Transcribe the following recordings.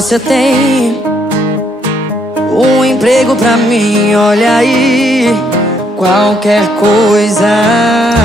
você tem um emprego pra mim, olha aí. Qualquer coisa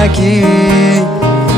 aqui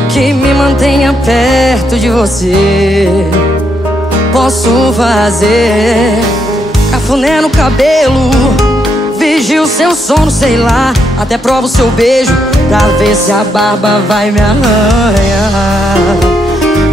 que me mantenha perto de você. Posso fazer cafuné no cabelo, vigio seu sono, sei lá. Até provo seu beijo pra ver se a barba vai me arranhar.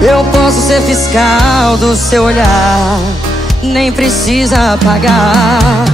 Eu posso ser fiscal do seu olhar nem precisa pagar.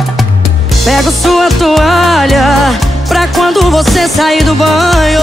Pego sua toalha pra quando você sair do banho.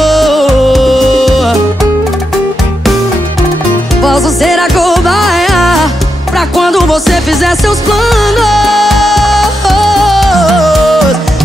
Posso ser a cobaia pra quando você fizer seus planos.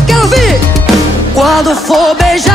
Quero ouvir! Quando for beijar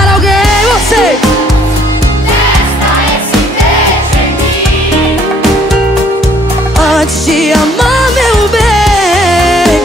Antes de amar meu bem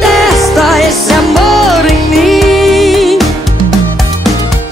Testa esse amor em mim.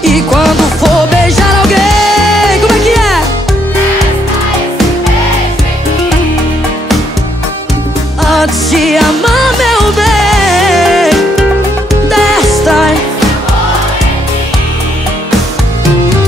E quando for beijar alguém Como é que é? Antes de amar meu bem Testa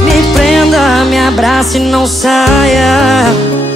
Me prenda, me abrace e não saia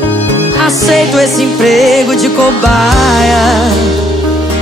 Aceito esse emprego de cobaia.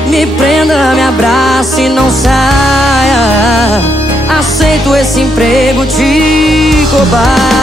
Me prenda, me abrace e não saia. Aceito esse emprego de cobaia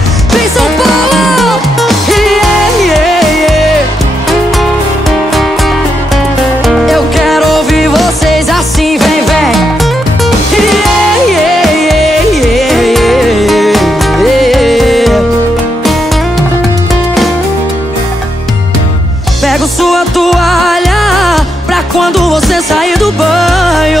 Pego sua toalha pra quando você sair do banho.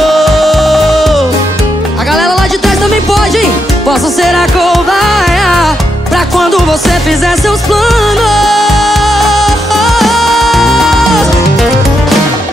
A galera lá de trás também pode, hein? Posso ser a cobaia pra quando você fizer seus planos.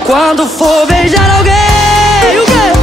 Quando for beijar alguém, o quê?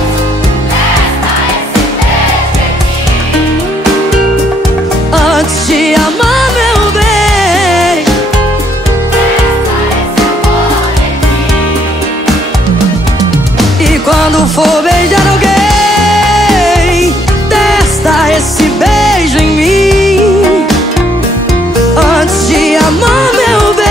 Antes de amar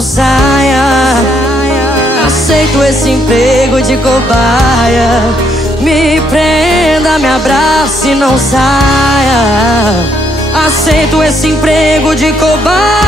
saia. Aceito esse emprego de cobaia. Me prenda, me abrace não saia. Aceito esse emprego de cobaia.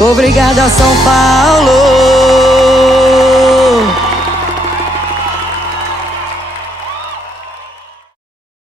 Obrigada, São Paulo.